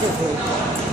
ハハハハ。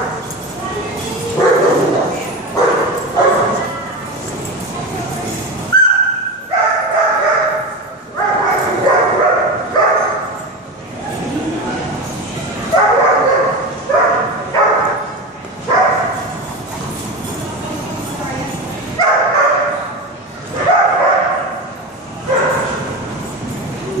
It's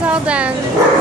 all done.